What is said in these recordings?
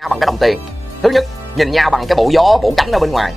nhau bằng cái đồng tiền. Thứ nhất, nhìn nhau bằng cái bộ gió, bộ cánh ở bên ngoài.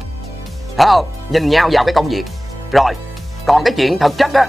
Thấy không? Nhìn nhau vào cái công việc. Rồi, còn cái chuyện thực chất á,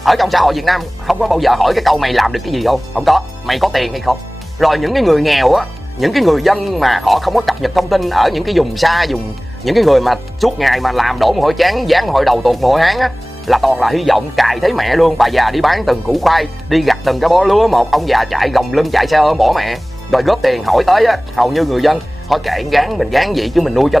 ở trong xã hội Việt Nam không có bao giờ hỏi cái câu mày làm được cái gì không? Không có. Mày có tiền hay không? Rồi những cái người nghèo á, những cái người dân mà họ không có cập nhật thông tin ở những cái vùng xa, vùng những cái người mà suốt ngày mà làm đổ mồ hôi chán, dán hội đầu tuột, mồ hôi hán á, là toàn là hy vọng cài thấy mẹ luôn. Bà già đi bán từng củ khoai, đi gặt từng cái bó lúa, một ông già chạy gồng lưng chạy xe ôm bỏ mẹ rồi góp tiền hỏi tới á, hầu như người dân thôi kệ gán mình, gán vậy chứ mình nuôi cho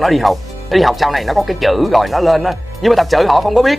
nó đi học nó đi học sau này nó có cái chữ rồi nó lên á. Nhưng mà thật sự họ không có biết.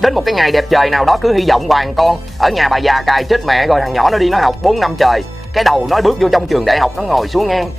Đến một cái ngày đẹp trời nào đó cứ hy vọng hoàng con ở nhà bà già cài chết mẹ rồi thằng nhỏ nó đi nó học 4 năm trời. Cái đầu nó bước vô trong trường đại học nó ngồi xuống ngang.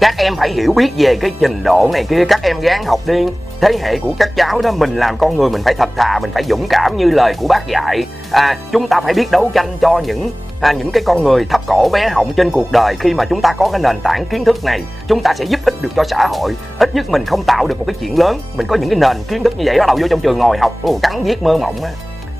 Các em phải hiểu biết về cái trình độ này kia, các em gán học đi thế hệ của các cháu đó mình làm con người mình phải thật thà mình phải dũng cảm như lời của bác dạy. À, chúng ta phải biết đấu tranh cho những à, những cái con người thấp cổ bé họng trên cuộc đời khi mà chúng ta có cái nền tảng kiến thức này. Chúng ta sẽ giúp ích được cho xã hội. Ít nhất mình không tạo được một cái chuyện lớn. Mình có những cái nền kiến thức như vậy bắt đầu vô trong trường ngồi học ồ, cắn viết mơ mộng á.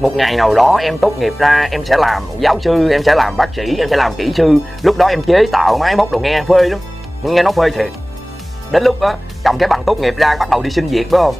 Một ngày nào đó em tốt nghiệp ra em sẽ làm một giáo sư em sẽ làm bác sĩ em sẽ làm kỹ sư. Lúc đó em chế tạo máy móc đồ nghe phê lắm. Nghe nó phê thiệt đến lúc á cầm cái bằng tốt nghiệp ra bắt đầu đi xin việc, phải không?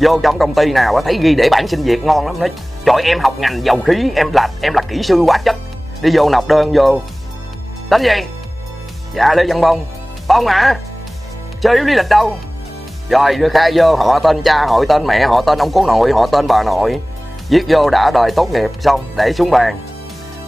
Vô trong công ty nào á, thấy ghi để bản xin việc ngon lắm, nói, trời, em học ngành dầu khí, em là em là kỹ sư hóa chất. Đi vô nộp đơn vô. Tính gì? Dạ lê văn bông. Bông hả? Chơi yếu lý lịch đâu? Rồi, đưa khai vô, họ tên cha, họ tên mẹ, họ tên ông cố nội, họ tên bà nội. Viết vô đã đời tốt nghiệp xong, để xuống bàn.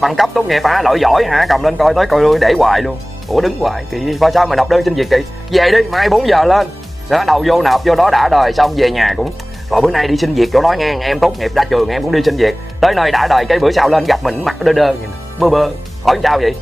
Bằng cấp tốt nghiệp hả? Loại giỏi hả? Cầm lên coi, tới coi lui, để hoài luôn ủa đứng hoài. Kỳ ba sao mà nộp đơn xin việc kỳ về đi mai 4 giờ lên. Đó đầu vô nộp vô đó đã đời xong về nhà cũng rồi bữa nay đi xin việc chỗ nói ngang em tốt nghiệp ra trường em cũng đi xin việc. Tới nơi đã đời cái bữa sau lên gặp mình mặt đơ đơ nhìn. Bơ bơ. Hỏi sao vậy?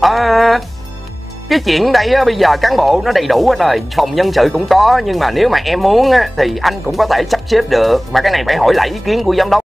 À, cái chuyện đây á bây giờ cán bộ nó đầy đủ hết rồi. Phòng nhân sự cũng có nhưng mà nếu mà em muốn á thì anh cũng có thể sắp xếp được. Mà cái này phải hỏi lại ý kiến của giám đốc.